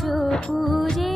जो पूरे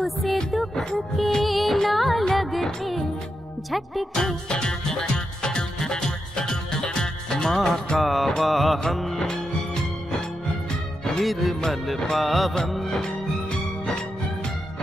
उसे दुख के ना लगते, झटके। माँ का वाहन, निर्मल पावन,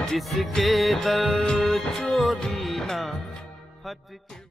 जिसके दर चोरी ना फटके